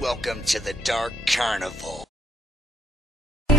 Welcome to the Dark Carnival. Thou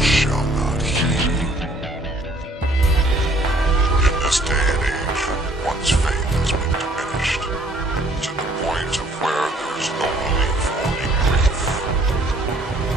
shalt not heed. In this day and age, one's faith has been diminished to the point of where there is no belief, only grief.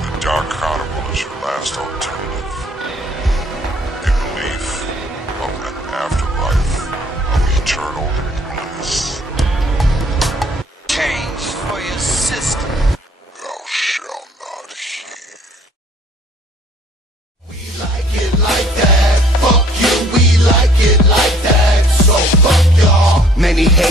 The Dark Carnival is your last alternative.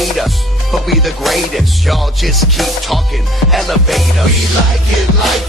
Hate us, but we the greatest. Y'all just keep talking, elevate us. We like it like